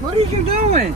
What is you doing?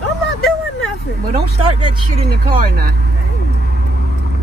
I'm not doing nothing. Well, don't start that shit in the car now.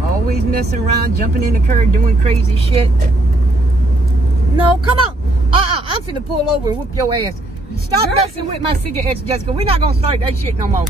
Always messing around, jumping in the curb, doing crazy shit. No, come on. Uh-uh, I'm finna pull over and whoop your ass. Stop Girl. messing with my cigarettes, Jessica. We're not gonna start that shit no more.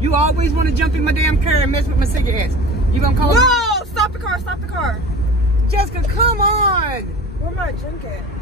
You always wanna jump in my damn car and mess with my cigarettes. You gonna call Whoa! Stop the car! Stop the car! Jessica, come on. Where my drink at?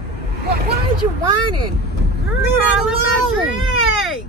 Why, why are you whining? Girl, Leave that alone. drink?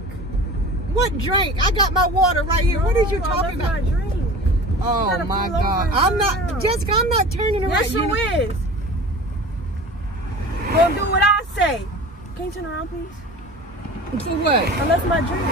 What drink? I got my water right here. what is you talking about? My drink. Oh my God. I'm not, down. Jessica, I'm not turning around. Yes, you is. Gonna do what I say. Can you turn around, please? For what? I left my drink.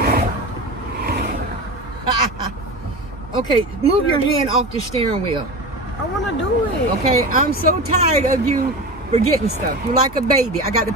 okay, move your hand off the steering wheel. I wanna do it. Okay, I'm so tired of you forgetting stuff. You're like a baby. I got to,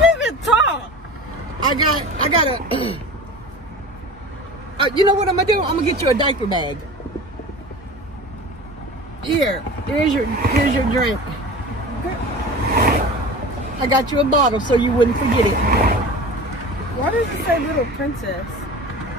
Give it talk. I got, I got to, uh, you know what I'm going to do? I'm going to get you a diaper bag. Here, here's your, here's your drink. I got you a bottle so you wouldn't forget it. Why does it say little princess?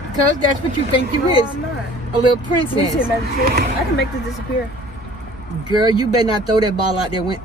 Because that's what you think you No, is. I'm not. A little Let me see princess. a. I can make this disappear. Girl, you better not throw that ball out there. When...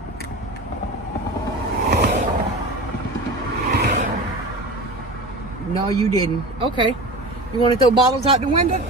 No, you didn't. Okay. You want to throw bottles out the window?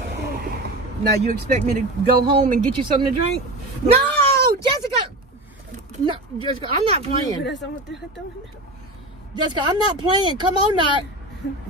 Now you expect me to go home and get you something to drink? No, Jessica. No, Jessica, I'm not playing. that's not what they're doing. Jessica, I'm not playing. Come on now.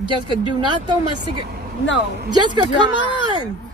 Jessica, do not throw my cigarette. No. Jessica, come on.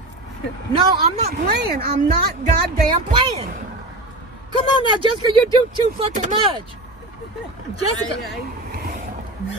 No, I'm not playing. I'm not goddamn playing. Come on now, Jessica, you do too fucking much. Jessica,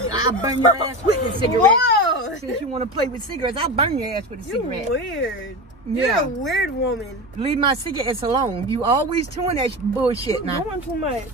I'll burn your ass with the cigarette. Whoa! Since you want to play with cigarettes, I'll burn your ass with a You cigarette. weird. Yeah. You're a weird woman. Leave my cigarettes alone. You always doing that bullshit You're now. doing too much.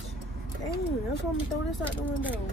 Dang, that's why I'm gonna throw this out the window.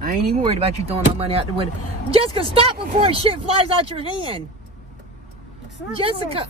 I ain't even worried about you throwing my money out the window. Jessica, stop before shit flies out your hand. Jessica.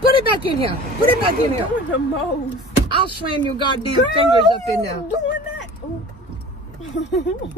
Put it back in here. Put it back in here. doing the most. I'll slam your goddamn Girl, fingers up in you there. Doing that.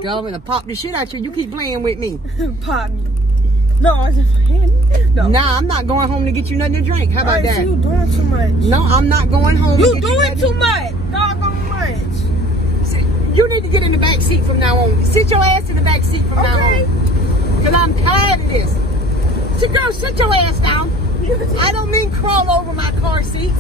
Girl, I'm gonna pop the shit out you. You keep playing with me. Pop me. No, I was just playing. No. Nah, I'm not going home to get you nothing to drink. How about Alright, that? you doing too much. No, I'm not going home. You doing nothing- too much. Doggone much. You need to get in the back seat from now on. Sit your ass in the back seat from now on. Cause I'm tired of this. Sit, girl, sit your ass down. I don't mean crawl over my car seat.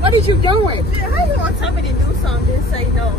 What are you doing? Yeah, how you gonna tell me to do something and say no?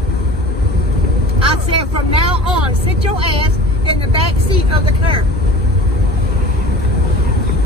I said from now on, sit your ass in the back seat of the car.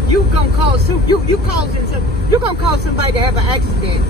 You gonna cause you you you causing some you gonna cause somebody to have an accident.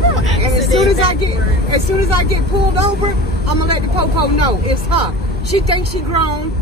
No And as soon as I get as soon as I get pulled over, I'm gonna let the popo know it's her. She thinks she grown.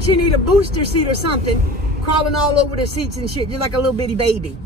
She need a booster seat or something, crawling all over the seats and shit, You're like a little bitty baby.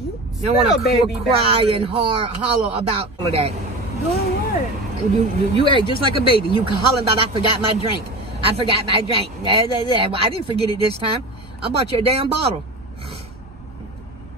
You don't want to cry and har holler about all of that. Doing what? You, you you act just like a baby. You hollering about I forgot my drink. I forgot my drink. Blah, blah, blah. Well, I didn't forget it this time. I bought you a damn bottle.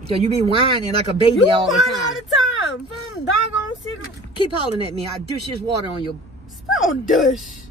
So you be whining like a baby You all the time. all the time. From doggone cigarette. Keep hollering at me. I douche this water on your. Spell dush.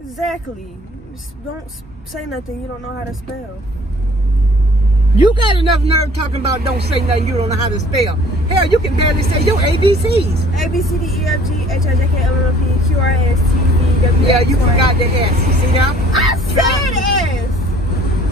Exactly. Just Don't say nothing you don't know how to spell. You got enough nerve talking about don't say nothing you don't know how to spell. Hell, you can barely say your ABCs. A B C D E F G H I J K L M N O P Q R S T V W Yeah, you forgot the S. You see now? I said S.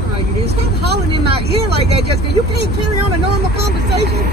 Oh, you didn't stop hollering in my ear like that, Jessica. You can't carry on a normal conversation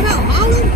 without hollering.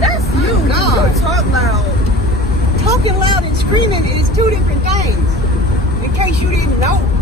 That's you. God. You talk loud. Talking loud and screaming is two different things. In case you didn't know.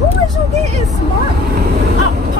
Who is you getting smart? Oh,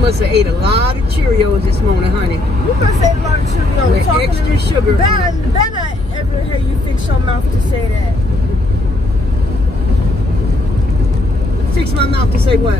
must have ate a lot of Cheerios this morning, honey. You can say a lot of Cheerios. With talking extra sugar. Better, better ever hear you fix your mouth to say that. Fix my mouth to say what?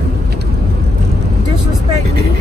Disrespect me.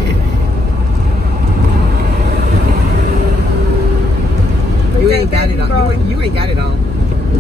Oh, you ain't got it all.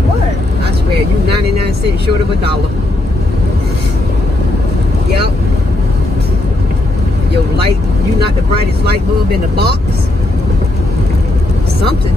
What? I swear, you 99 cents short of a dollar. Yep. Your light, you not the brightest light bulb in the box. Something.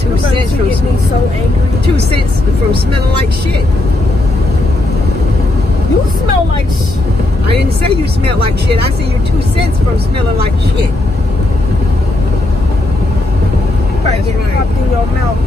Two cents from me, so angry. Two cents from smelling like shit. You smell like shit. I didn't say you smell like shit. I said you're two cents from smelling like shit. You That's get right. popped in your mouth.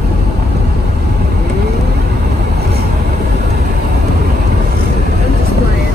I'm just playing.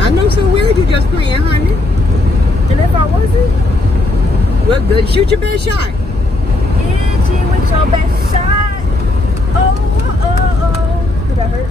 I know so well you just playing, honey. And if I wasn't, Well, good. Shoot your best shot. itchy with your best shot. Oh, oh, oh. Did that hurt?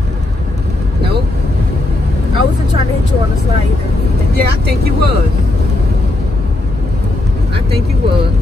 No. I wasn't trying to hit you on the slide either. Yeah, I think you was. I think you was.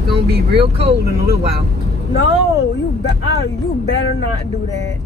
It's gonna be real cold in a little while. No, you be- I, you better not do that.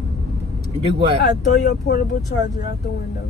Do what? I throw your portable charger out the window.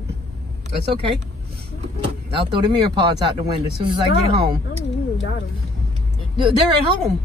That's okay. I'll throw the mirror pods out the window as soon as I get home. I don't even got them. They're at home.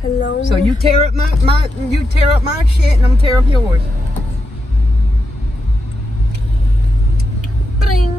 Hello. So you tear up my, my you tear up my shit and I'm tear up yours. Bring,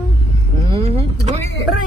Mm-hmm. Go ahead. bring.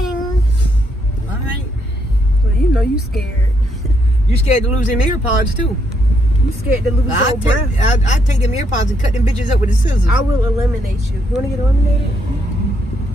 All right. Well, you know you scared. You scared to lose them ear pods too. You scared to lose I your take breath. I, I take them ear pods and cut them bitches up with the scissors. I will eliminate you. You want to get eliminated?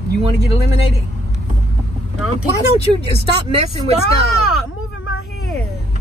you want to get eliminated? I'm Why don't you just stop messing with stuff? Stop moving my hand.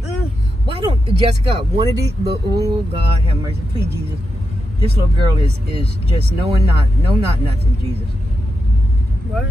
Mm. Why don't Jessica? One of these. Oh God, have mercy, please, Jesus. This little girl is is just knowing not, no, not nothing, Jesus. What?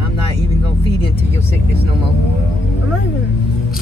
I'm not even gonna feed into your sickness no more. I'm not even.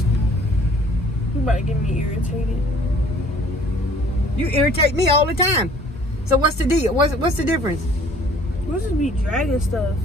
You about to get me irritated. You irritate me all the time. So what's the deal? What's what's the difference? You just be dragging stuff.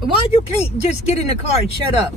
Why you can't just get in the car and shut up?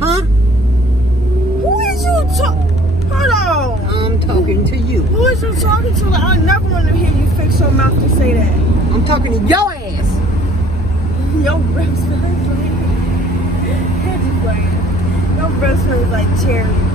Huh? Who is you talking? Hold on. I'm talking to you. Who is you talking to? I never want to hear you fix your mouth to say that. I'm talking to your ass. Your breath like. Your breath smells like cherries.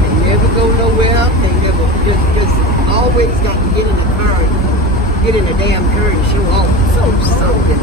Can never go nowhere. Can never just just always got to get in the car and get in the damn car and show off. So something.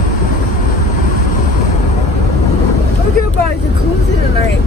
I'm gonna buy a jacuzzi tonight.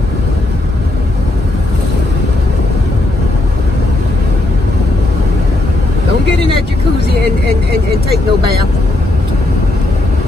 Don't get in that jacuzzi and, and, and, and take no bath.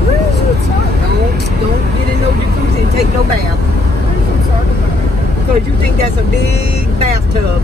What is you talking? Don't don't get in no jacuzzi and take no bath. What is you talking about? Because you think that's a big bathtub.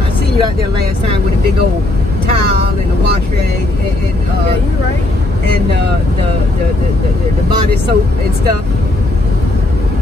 I seen you out there last time with a big old towel and a wash rag and, and, yeah, uh, you right. and uh, the, the, the, the, the body soap and stuff.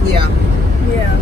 Yeah, Yeah.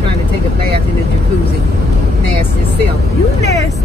trying to take a bath in the jacuzzi. Nasty self. You nasty.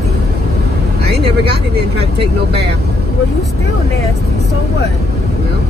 I ain't never got in there and tried to take no bath. Well, you still nasty. So what? You know?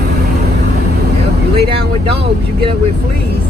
Yeah, if you lay down with dogs, you get fleas.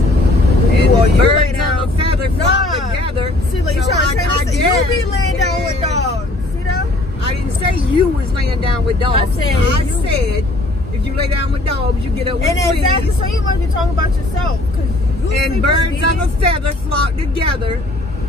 And Well, you birds lay down- of a feather flock together. See, like you So trying to say I you be laying down with dogs. See that? I didn't say you was laying down with dogs. I said I you- said if you lay down with dogs, you get up with And fleas. exactly, so you must be talking about yourself, cause you and birds of a feather flock together.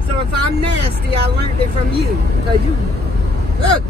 So if I'm nasty, I learned it from you. Cause you look,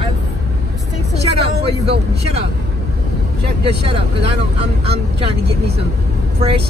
I shut up before you go. Shut up. Shut just shut up, cause I don't. I'm I'm trying to get me some fresh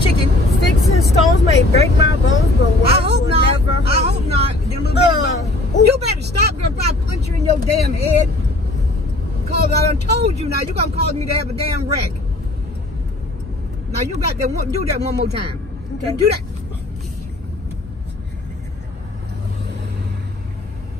chicken. Sticks and stones may break my bones, but words I hope not. I hope me. not. Them little Uh, you better stop, girl. If I punch you in your damn head. Cause I done told you now. You gonna cause me to have a damn wreck. Now you got that one. Do that one more time. Okay. Do that.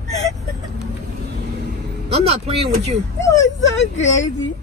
I'm not playing with you. You look so crazy.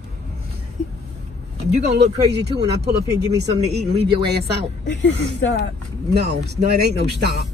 You're gonna look crazy too when I pull up here and give me something to eat and leave your ass out. Stop. No, no, it ain't no stop.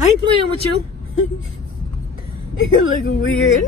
I ain't playing with you. You look weird.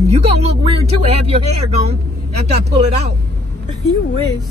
You gonna look weird too and have your hair gone after I pull it out. You wish.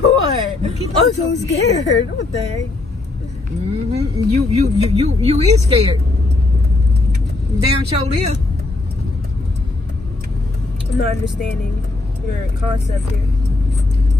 What? I'm so scared. What the heck? hmm You, you, you, you, you is scared. Damn sure is. I'm not understanding your concept here.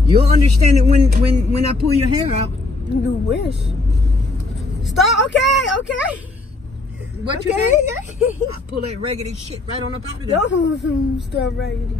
You'll understand it when when when I pull your hair out. You wish. Stop. Okay. Okay. What you Okay. say? I pull that raggedy shit right on up out of there. Yo, stop raggedy.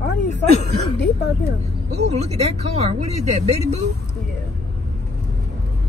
All these fucking deep up here. Oh, look at that car. What is that, Betty Boo? Yeah.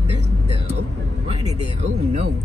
That's the oh, righty there. Oh no.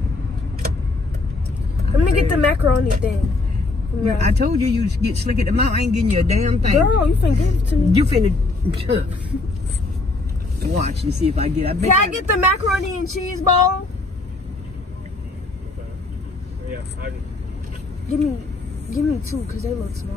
Let me get the macaroni thing. Yeah, I told you you get slick at the mouth. I ain't getting you a damn thing. Girl, you finna give it to me. You finna watch and see if I get. I bet Can I you- get the macaroni and cheese bowl? Yeah, I just, Give me, give me two, cause they look small.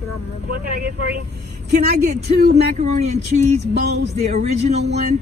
And I'm remember. What can I get for you? Can I get two macaroni and cheese bowls, the original one?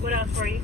What else for you?